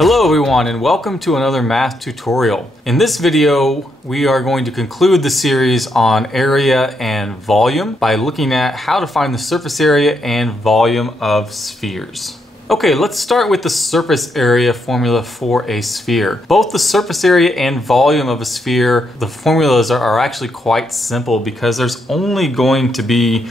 Hello everyone and welcome to another math tutorial. In this video, we are going to conclude the series on area and volume by looking at how to find the surface area and volume of spheres. Okay, let's start with the surface area formula for a sphere. Both the surface area and volume of a sphere, the formulas are, actually quite simple because there's only going to be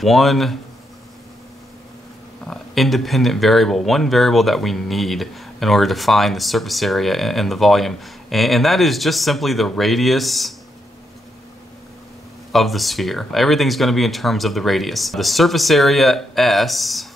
one independent variable, one variable that we need in order to find the surface area and the volume. And that is just simply the radius of the sphere. Everything's going to be in terms of the radius. The surface area S,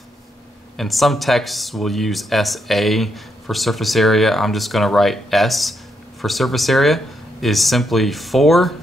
and some texts will use SA for surface area. I'm just going to write S for surface area, is simply 4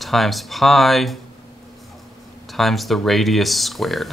times pi times the radius squared.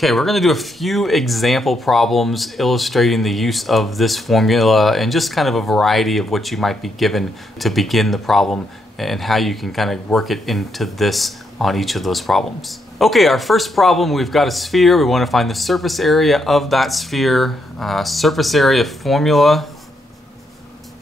Okay, we're to do a few example problems illustrating the use of this formula and just kind of a variety of what you might be given to begin the problem and how you can kind of work it into this on each of those problems. Okay, our first problem, we've got a sphere. We want to find the surface area of that sphere. Uh, surface area formula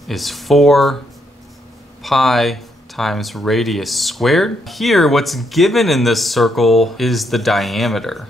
is 4 pi times radius squared. Here, what's given in this circle is the diameter.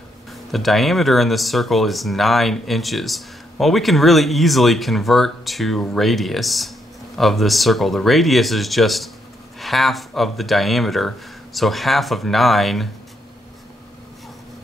The diameter in this circle is 9 inches. Well, we can really easily convert to radius of this circle. The radius is just half of the diameter, so half of 9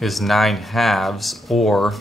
is 9 halves, or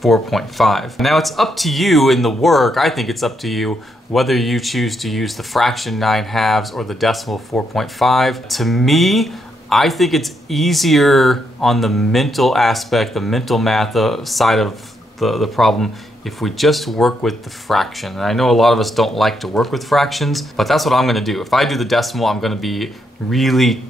4.5. Now it's up to you in the work, I think it's up to you, whether you choose to use the fraction 9 halves or the decimal 4.5. To me, I think it's easier on the mental aspect, the mental math uh, side of the, the problem if we just work with the fraction. And I know a lot of us don't like to work with fractions, but that's what I'm gonna do. If I do the decimal, I'm gonna be really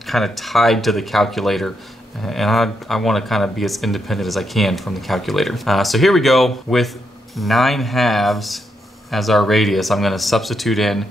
kind of tied to the calculator and I, I wanna kind of be as independent as I can from the calculator. Uh, so here we go with nine halves as our radius. I'm gonna substitute in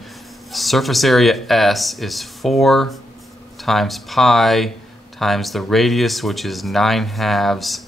surface area S is four times pi times the radius, which is 9 halves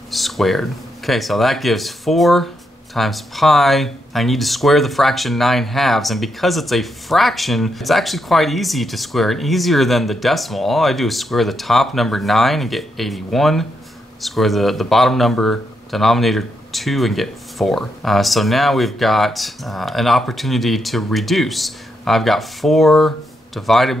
squared. Okay, so that gives 4 times pi. I need to square the fraction 9 halves, and because it's a fraction, it's actually quite easy to square, and easier than the decimal. All I do is square the top number 9 and get 81, square the, the bottom number, denominator 2, and get 4. Uh, so now we've got uh, an opportunity to reduce. I've got 4 divided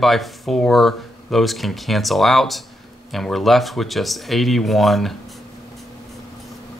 by 4, those can cancel out, and we're left with just 81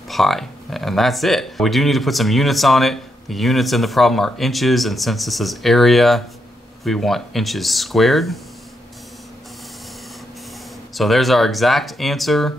pi. And that's it. We do need to put some units on it. The units in the problem are inches, and since this is area, we want inches squared. So there's our exact answer.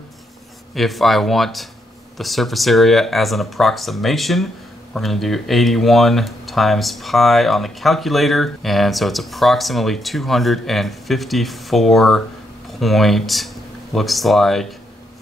If I want the surface area as an approximation, we're going to do 81 times pi on the calculator. And so it's approximately 254 point, looks like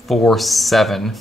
47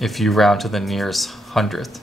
if you round to the nearest hundredth.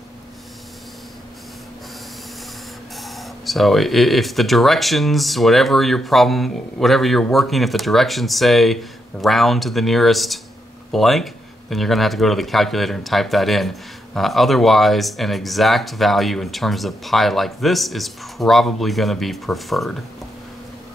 So if the directions, whatever your problem, whatever you're working, if the directions say round to the nearest blank, then you're gonna have to go to the calculator and type that in. Uh, otherwise, an exact value in terms of pi like this is probably going to be preferred.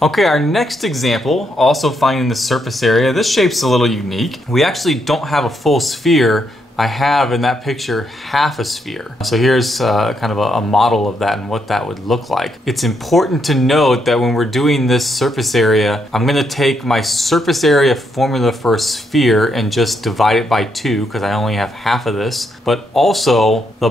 Okay, our next example, also finding the surface area. This shape's a little unique. We actually don't have a full sphere, I have in that picture half a sphere. So here's uh, kind of a, a, model of that and what that would look like. It's important to note that when we're doing this surface area, I'm gonna take my surface area formula for a sphere and just divide it by two because I only have half of this. But also the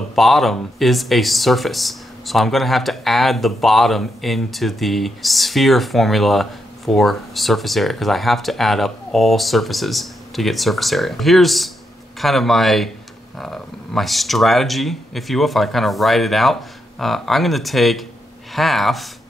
bottom is a surface. So I'm gonna have to add the bottom into the sphere formula for surface area because I have to add up all surfaces to get surface area. Here's kind of my, uh, my strategy, if you will, if I kind of write it out, uh, I'm going to take half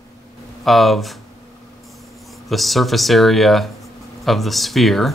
of the surface area of the sphere.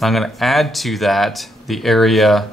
I'm going to add to that the area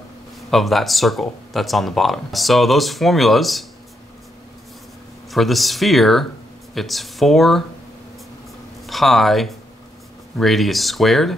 of that circle that's on the bottom. So those formulas for the sphere, it's 4 pi radius squared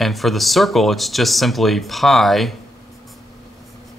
And for the circle, it's just simply pi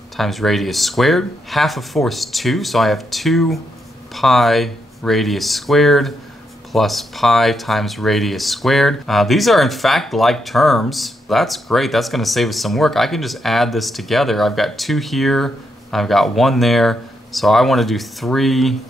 times radius squared. Half of 4 is 2, so I have 2 pi radius squared plus pi times radius squared. Uh, these are in fact like terms. That's great. That's going to save us some work. I can just add this together. I've got 2 here. I've got 1 there. So I want to do 3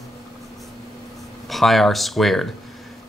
pi r squared.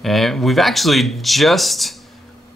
And we've actually just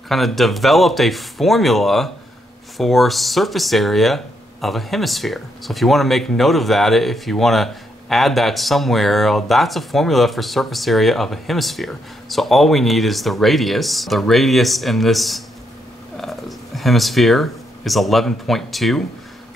kind of developed a formula for surface area of a hemisphere. So if you want to make note of that, if you want to add that somewhere, that's a formula for surface area of a hemisphere. So all we need is the radius. The radius in this uh, hemisphere is 11.2.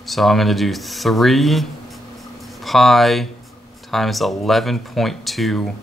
So I'm going to do 3 pi times 11.2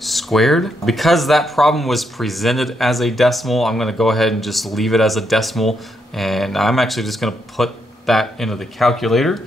squared. Because that problem was presented as a decimal, I'm going to go ahead and just leave it as a decimal. And I'm actually just going to put that into the calculator.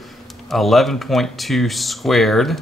11.2 squared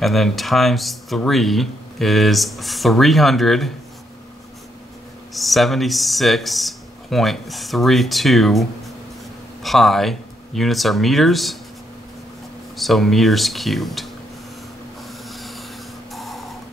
and then times 3 is 376.32 pi. Units are meters, so meters cubed.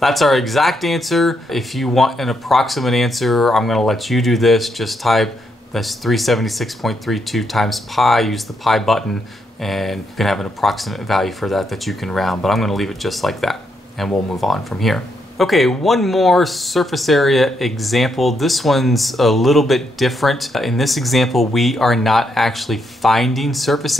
That's our exact answer. If you want an approximate answer, I'm gonna let you do this. Just type that's 376.32 times pi, use the pi button, and you can have an approximate value for that that you can round, but I'm gonna leave it just like that, and we'll move on from here. Okay, one more surface area example. This one's a little bit different. In this example, we are not actually finding surface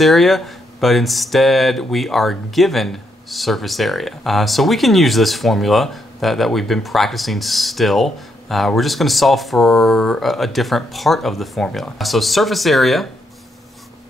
area, but instead we are given surface area. Uh, so we can use this formula that, that we've been practicing still. Uh, we're just going to solve for a, a, different part of the formula. So surface area,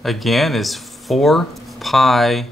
again, is 4 pi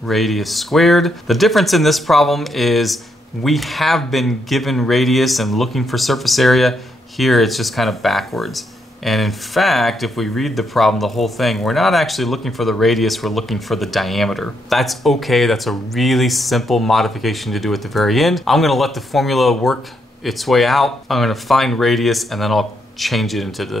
radius squared. The difference in this problem is we have been given radius and looking for surface area. Here it's just kind of backwards. And in fact, if we read the problem, the whole thing, we're not actually looking for the radius, we're looking for the diameter. That's okay, that's a really simple modification to do at the very end. I'm gonna let the formula work its way out. I'm gonna find radius and then I'll change it into the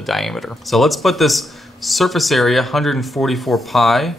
diameter. So let's put this surface area, 144 pi,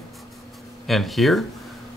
in here.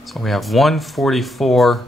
So we have 144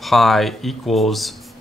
pi equals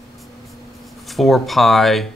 4 pi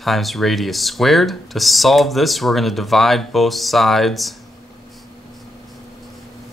times radius squared. To solve this, we're going to divide both sides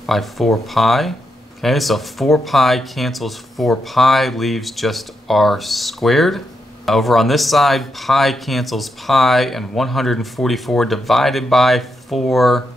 by 4 pi. Okay, so 4 pi cancels 4 pi, leaves just r squared. Over on this side, pi cancels pi, and 144 divided by 4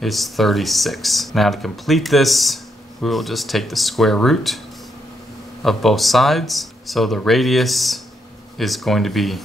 is 36. Now to complete this, we will just take the square root of both sides. So the radius is going to be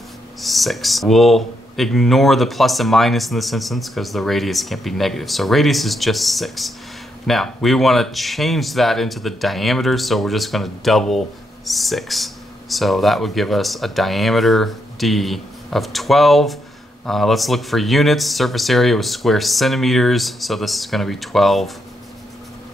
6. We'll ignore the plus and minus in this instance because the radius can't be negative. So radius is just 6. Now, we want to change that into the diameter, so we're just going to double 6. So that would give us a diameter D of 12. Uh, let's look for units. Surface area was square centimeters, so this is going to be 12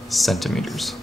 centimeters.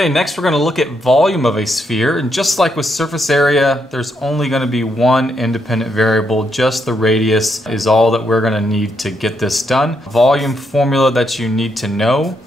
Okay, next we're going to look at volume of a sphere. And just like with surface area, there's only going to be one independent variable. Just the radius is all that we're going to need to get this done. Volume formula that you need to know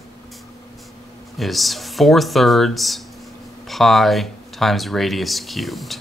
is 4 thirds pi times radius cubed.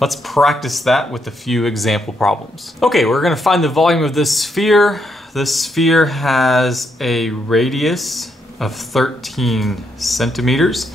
Let's practice that with a few example problems. Okay, we're going to find the volume of this sphere. This sphere has a radius of 13 centimeters.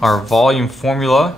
Our volume formula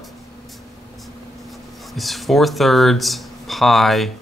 is 4 thirds pi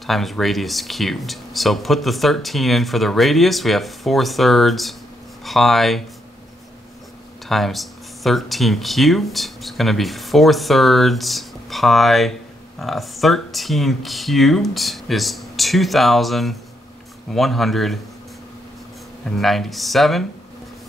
times radius cubed. So put the 13 in for the radius. We have 4 thirds pi times 13 cubed. It's going to be 4 thirds pi. Uh, 13 cubed is 2,197.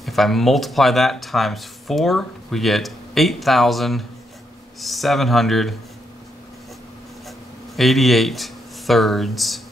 If I multiply that times 4, we get 8,788 thirds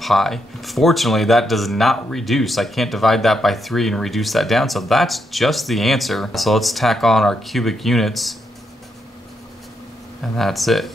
pi. Fortunately, that does not reduce. I can't divide that by 3 and reduce that down, so that's just the answer. So let's tack on our cubic units, and that's it.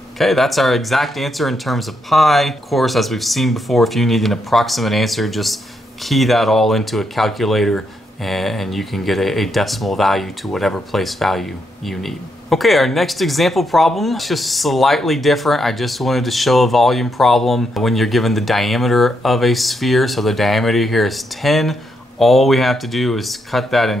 Okay, that's our exact answer in terms of pi. Of course, as we've seen before, if you need an approximate answer, just key that all into a calculator and you can get a, decimal value to whatever place value you need. Okay, our next example problem is just slightly different. I just wanted to show a volume problem when you're given the diameter of a sphere. So the diameter here is 10. All we have to do is cut that in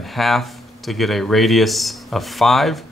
half to get a radius of 5.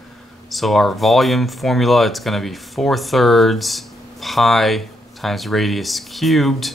So our volume formula, it's going to be 4 thirds pi times radius cubed.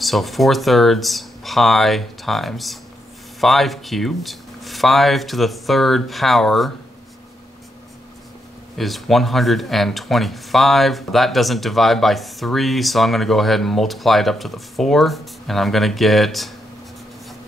So 4 thirds pi times 5 cubed. 5 to the third power is 125. That doesn't divide by 3, so I'm going to go ahead and multiply it up to the 4. And I'm going to get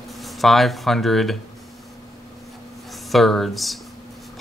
500 thirds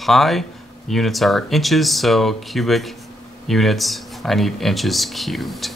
pi. Units are inches, so cubic units, I need inches cubed.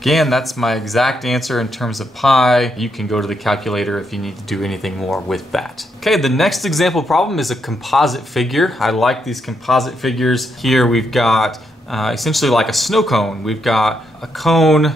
Again, that's my exact answer in terms of pi. You can go to the calculator if you need to do anything more with that. Okay, the next example problem is a composite figure. I like these composite figures. Here we've got uh, essentially like a snow cone. We've got a cone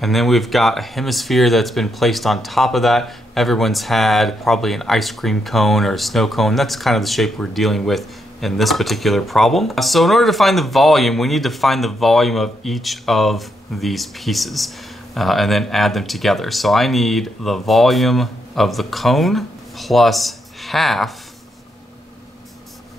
and then we've got a hemisphere that's been placed on top of that. Everyone's had probably an ice cream cone or a snow cone. That's kind of the shape we're dealing with in this particular problem. So in order to find the volume, we need to find the volume of each of these pieces uh, and then add them together. So I need the volume of the cone plus half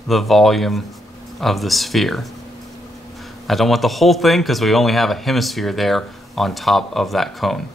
the volume of the sphere. I don't want the whole thing because we only have a hemisphere there on top of that cone.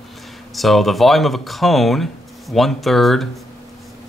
So the volume of a cone, one third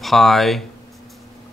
pi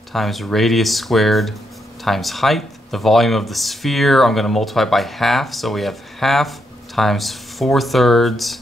times radius squared times height. The volume of the sphere, I'm going to multiply by half. So we have half times four thirds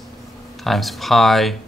times pi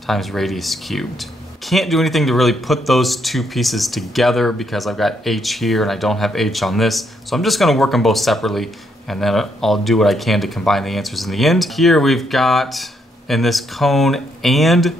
times radius cubed. Can't do anything to really put those two pieces together because I've got h here and I don't have h on this. So I'm just going to work them both separately and then I'll do what I can to combine the answers in the end. Here we've got in this cone and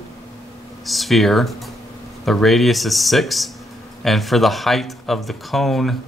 sphere, the radius is 6, and for the height of the cone,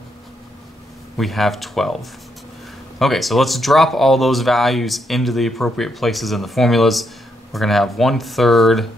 we have 12. Okay, so let's drop all those values into the appropriate places in the formulas. We're going to have 1 third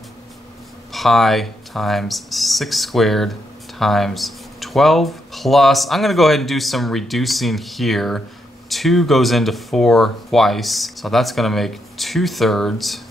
pi times 6 squared times 12 plus, I'm going to go ahead and do some reducing here 2 goes into 4 twice, so that's going to make 2 thirds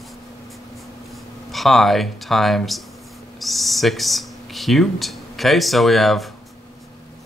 pi times 6 cubed. Okay, so we have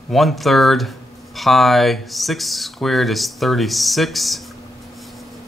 1 third pi, 6 squared is 36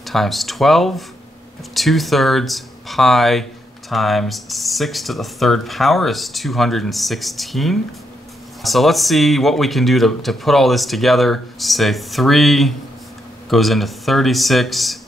times 12. 2 thirds pi times 6 to the third power is 216. So let's see what we can do to, to put all this together. Say 3 goes into 36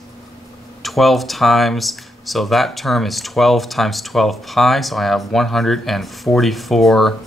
12 times. So that term is 12 times 12 pi. So I have 144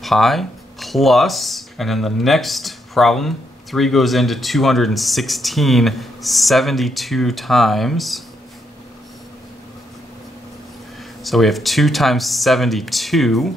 pi plus, and then the next problem, 3 goes into 216 72 times. So we have 2 times 72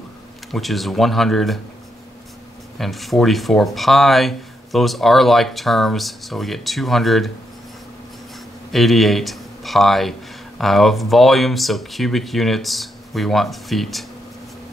which is 144 pi. Those are like terms, so we get 288 pi. Uh, volume, so cubic units, we want feet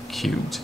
cubed.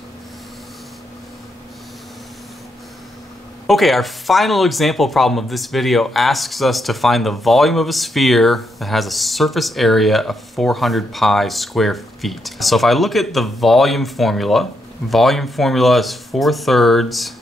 Okay, our final example problem of this video asks us to find the volume of a sphere that has a surface area of 400 pi square feet. So if I look at the volume formula, volume formula is 4 thirds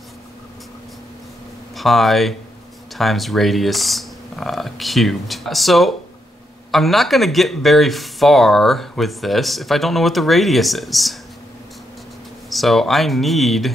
pi times radius uh, cubed. So I'm not going to get very far with this if I don't know what the radius is. So I need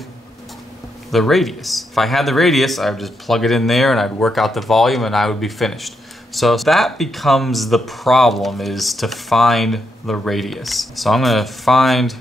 the radius. If I had the radius, I would just plug it in there and I'd work out the volume and I would be finished. So that becomes the problem is to find the radius. So I'm going to find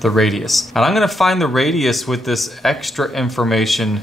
the radius. And I'm gonna find the radius with this extra information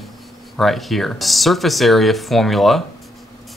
right here. Surface area formula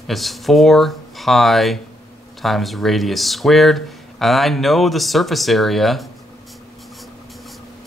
is 4 pi times radius squared. And I know the surface area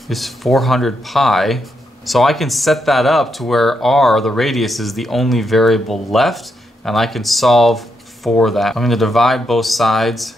is 400 pi. So I can set that up to where r, the radius, is the only variable left. And I can solve for that. I'm going to divide both sides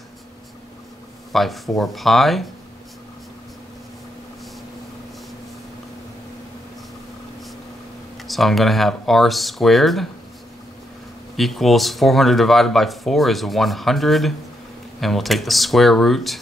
by 4 pi. So I'm going to have r squared equals 400 divided by 4 is 100. And we'll take the square root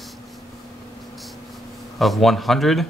of 100.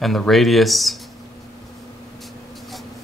And the radius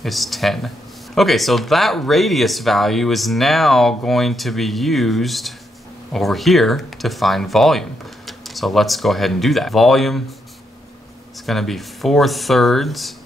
is 10. Okay, so that radius value is now going to be used over here to find volume. So let's go ahead and do that. Volume is going to be 4 thirds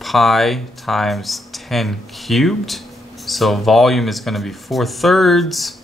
pi times 10 cubed. So volume is going to be 4 thirds.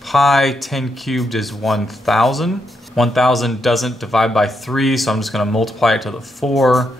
Pi 10 cubed is 1,000. 1,000 doesn't divide by 3, so I'm just going to multiply it to the 4.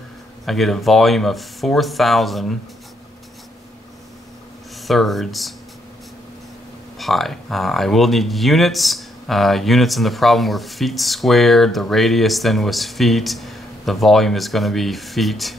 I get a volume of 4,000 thirds pi. Uh, I will need units. Uh, units in the problem were feet squared. The radius then was feet. The volume is going to be feet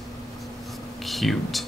cubed.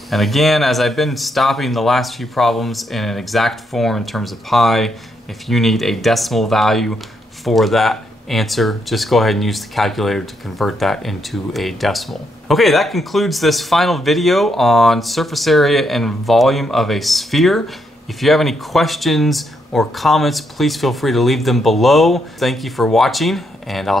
And again, as I've been stopping the last few problems in an exact form in terms of pi, if you need a decimal value for that answer, just go ahead and use the calculator to convert that into a decimal. Okay, that concludes this final video on surface area and volume of a sphere. If you have any questions or comments, please feel free to leave them below. Thank you for watching, and I'll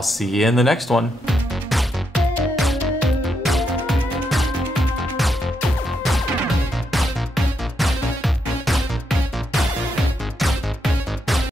see you in the next one.